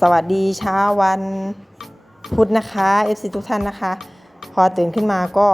สวัสดีเช้าวันพุธนะคะ FC ทุกท่านนะคะ พอตื่นขึ้นมาก็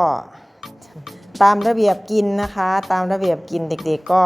ตามระเบียบกินนะคะ ตามระเบียบกินเด็กๆก็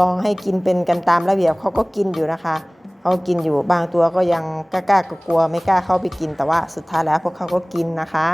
ลองให้กินเป็นกันตามระเบียบเขาก็กินอยู่นะคะเขากินอยู่บางตัวก็ยังกล้ากลัวไม่กล้าเข้าไปกินแต่ว่าสุดท้ายแล้วพวกเขาก็กินนะคะ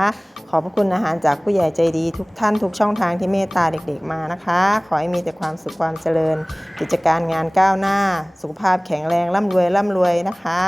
ขอบพระคุณอาหารจากผู้ใหญ่ใจดีทุกท่านทุกช่องทางที่เมตตาเด็กๆมานะคะ ขอให้มีแต่ความสุขความเจริญ กิจการงานก้าวหน้า สุขภาพแข็งแรงร่ำรวยร่ำรวยนะคะ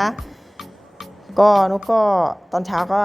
ก็นุกก็ตอนเช้าก็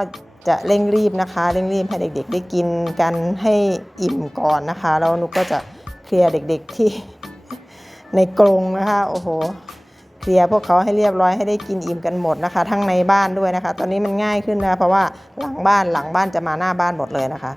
จะเร่งรีบนะคะเร่งรีบให้เด็กๆ ได้กินกันให้อิ่มก่อนนะคะ แล้วนุกก็จะเคลียร์เด็กๆที่ในกรงนะคะโอ้โห เคลียร์พวกเขาให้เรียบร้อยให้ได้กินอิ่มกันหมดนะคะ ทั้งในบ้านด้วยนะคะ ตอนนี้มันง่ายขึ้นนะเพราะว่าหลังบ้านหลังบ้านจะมาหน้าบ้านหมดเลยนะคะ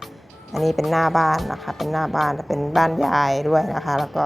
อันนี้เป็นหน้าบ้านนะคะ เป็นหน้าบ้านเป็นบ้านยายด้วยนะคะ แล้วก็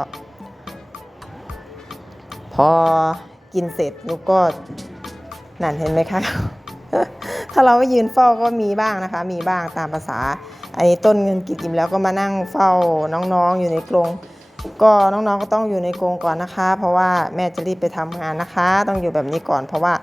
พอกินเสร็จนุกก็นั่นเห็นไหมคะถ้าเราไม่ยืนเฝ้าก็มีบ้างนะคะ มีบ้างตามภาษาอันนี้ต้นเงินกินอิ่มแล้วก็มานั่งเฝ้าน้องๆอยู่ในกรง ก็น้องๆก็ต้องอยู่ในกรงก่อนนะคะ เพราะว่าแม่จะรีบไปทำงานนะคะ ต้องอยู่แบบนี้ก่อน เพราะว่า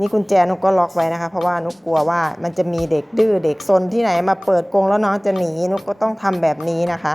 นี่กุญแจนุกก็ล็อกไว้นะคะ เพราะว่านุกกลัวว่ามันจะมีเด็กดื้อเด็กซนที่ไหนมาเปิดกรงแล้วน้องจะหนีนุกก็ต้องทำแบบนี้นะคะ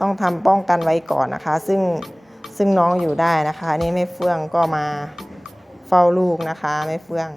ต้องทำป้องกันไว้ก่อนนะคะ ซึ่งซึ่งน้องอยู่ได้นะคะนี่แม่เฟื่องก็มาเฝ้าลูกนะคะ ไม่เฟื่อง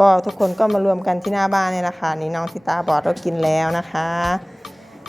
ก็ทุกคนก็มารวมกันที่หน้าบ้านเนี่ยแหละคะนี่น้องที่ตาบอดก็กินแล้วนะคะ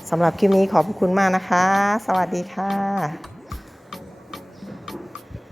สำหรับคลิปนี้ขอบคุณมากนะคะ สวัสดีค่ะ